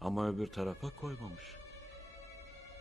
Ama öbür tarafa koymamış.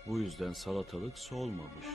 Bu yüzden salatalık solmamış.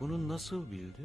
Bunu nasıl bildi?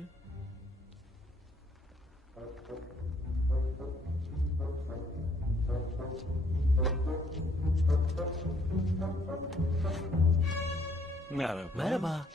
Merhaba. Merhaba.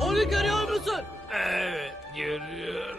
Onu görüyor musun? Evet, görüyorum.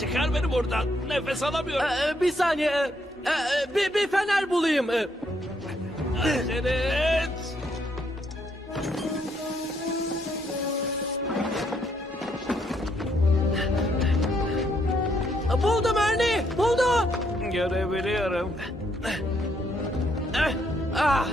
Çıkar beni buradan. Nefes alamıyorum. Ee, bir saniye. Ee, ee, bir, bir fener bulayım. Ee, Acele et. Buldum Ernie. Buldum. Görebiliyorum. Ah.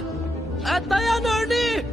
Ah, Dayan Ernie.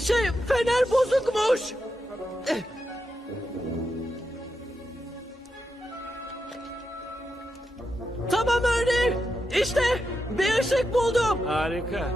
Şey fener bozukmuş. Tamam Ernie. İşte bir ışık buldum. Harika.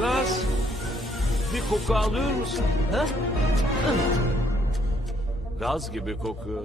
Laz, bir koku alıyor musun? Ha? Gaz gibi kokuyor.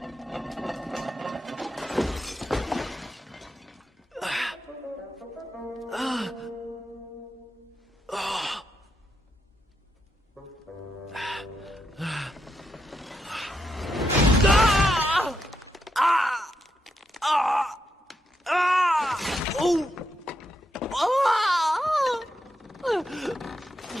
Ah!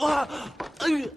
Ah! Ay!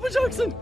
Yapacaksın?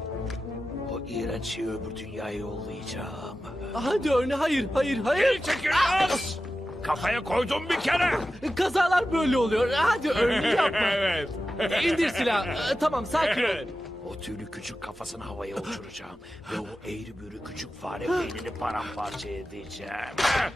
O iğrenç şeyi öbür dünyaya yollayacağım. Hadi örne hayır hayır hayır. Geri çekil Laz! Kafaya koydum bir kere. Kazalar böyle oluyor. Hadi örne yapma. evet. İndir silahı. Ee, Tamam sakin ol. O tüylü küçük kafasını havaya uçuracağım. Ve o eğri büğrü küçük fare beynini paramparça edeceğim.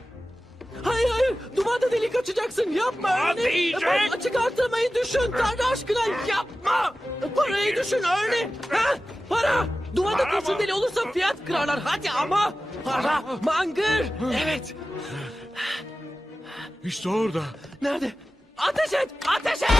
Hayır hayır. Duvarda delik açacaksın. Yapma değecek. Bak, Açık artırmayı düşün. Tanrı aşkına yapma. Parayı düşün örne. Ha? Para. Para kurşun deli olursa fiyat kırarlar. Hadi ama. Para. Mangır. Evet. İşte orada. Nerede? Ateş et! Ateş et!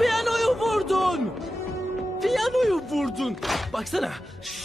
Piyanoyu vurdun! Piyanoyu vurdun! Baksana! Şşş!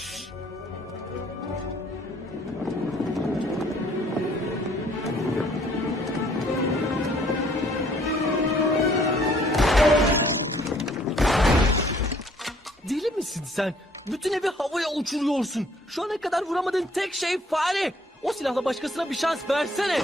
Deli misin sen? Bütün evi havaya uçuruyorsun. Şu ana kadar vuramadığın tek şey fare. O silahla başkasına bir şans versene.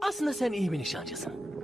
Aslında sen iyi bir nişancısın.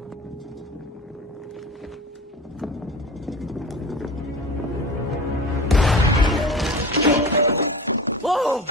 Oh!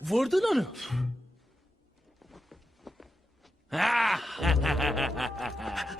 Vurdun onu.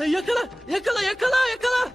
yakala, yakala, yakala, yakala.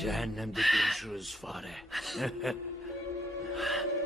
Cehennemde görüşürüz fare.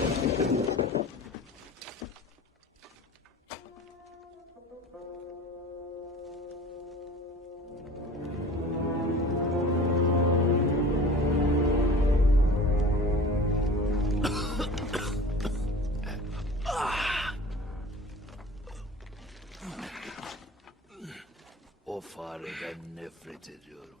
fareden nefret ediyorum.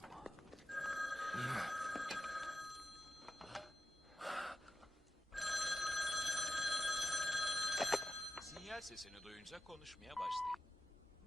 Sinyal sesini duyunca konuşmaya başlayın.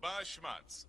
Başmat.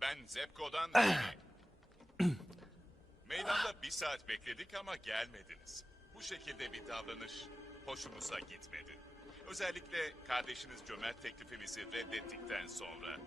Ben Zepko'dan. Meydanda bir saat bekledik ama gelmediniz. Bu şekilde bir davranış hoşumuza gitmedi. Özellikle kardeşiniz cömert teklifimizi reddettikten sonra.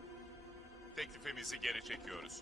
Teklifimizi geri çekiyoruz.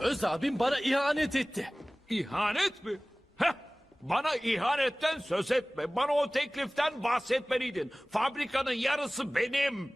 Öz abim bana ihanet etti. İhanet mi? Heh, bana ihanetten söz etme. Bana o tekliften bahsetmeliydin. Fabrikanın yarısı benim.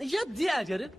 Ya diğer yarı?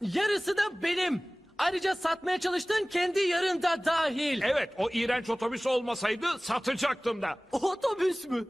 Yarısı da benim. Ayrıca satmaya çalıştığın kendi yarın da dahil. Evet o iğrenç otobüs olmasaydı satacaktım da. Otobüs mü?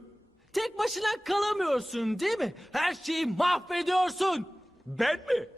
Tek başına kalamıyorsun değil mi? Her şeyi mahvediyorsun. Ben mi?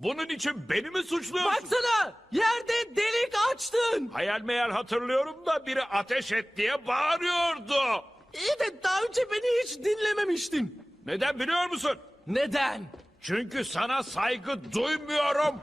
Bunun için beni mi suçluyorsun? Baksana yerde delik açtın. Hayal meyal hatırlıyorum da biri ateş et diye bağırıyordu. İyi de daha önce beni hiç dinlememiştin. Neden biliyor musun? Neden? Çünkü sana saygı duymuyorum.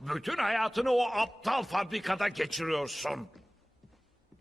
Bütün hayatını o aptal fabrikada geçiriyorsun.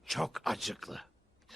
Çok acıklı.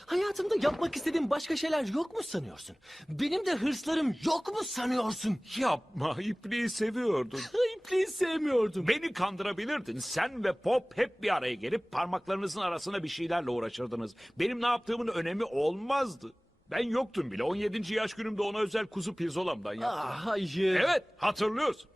Hayatımda yapmak istediğin başka şeyler yok mu sanıyorsun? Benim de hırslarım yok mu sanıyorsun? Yapma, ipliği seviyordun. İpliği sevmiyordum. Beni kandırabilirdin. Sen ve Pop hep bir araya gelip parmaklarınızın arasına bir şeylerle uğraşırdınız. Benim ne yaptığımın önemi olmazdı. Ben yoktum bile. 17. yaş günümde ona özel kuzu pirzolamdan yaptım. Ah, hayır. Evet, hatırlıyorsun.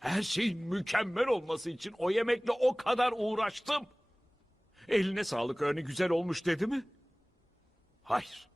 Her şeyin mükemmel olması için o yemekle o kadar uğraştım. Eline sağlık örneği güzel olmuş dedi mi? Hayır.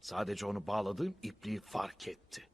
Sadece onu bağladığım ipliği fark etti.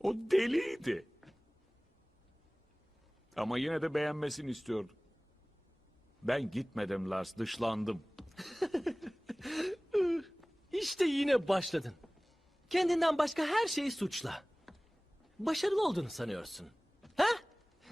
O deliydi. Ama yine de beğenmesini istiyordum. Ben gitmedim Lars, dışlandım. İşte yine başladın. Kendinden başka her şeyi suçla. Başarılı olduğunu sanıyorsun. He?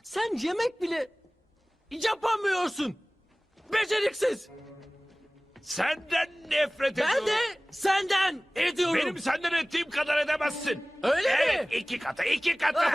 Sen yemek bile yapamıyorsun. Beceriksiz. Senden nefret ediyorum. Ben de senden ediyorum. Benim senden ettiğim kadar edemezsin. Öyle evet, mi? iki katı, iki katı.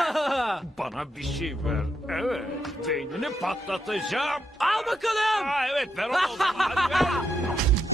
Bana bir şey ver. Evet, beynini patlatacağım. Al bakalım. Aa, evet, ver onu o zaman. Hadi ver.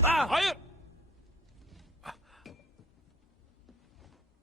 Aa, hayır.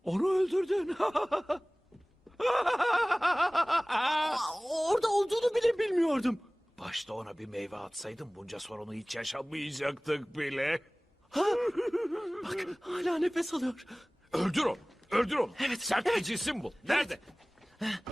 Onu öldürdün. Orada olduğunu bile bilmiyordum. Başta ona bir meyve atsaydım bunca sorunu hiç yaşam. Yaşamayacaktık bile. Bak hala nefes alıyor. Öldür onu. Öldür onu. Evet, Sert bir cisim bu. Nerede?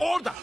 Orada.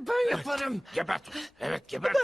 Ben yaparım. Gebert onu. Evet, gebert.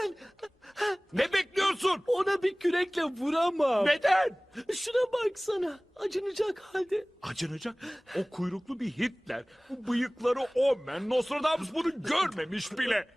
Ne bekliyorsun? Ona bir kürekle vuramam. Neden? Şuna baksana. Acınacak halde. Acınacak. O kuyruklu bir Hitler. Bu bıyıkları Omen. Nostradamus bunu görmemiş bile.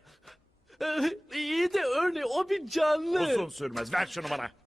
Ee, iyi de örneğin o bir canlı. Uzun sürmez. Ver şunu bana.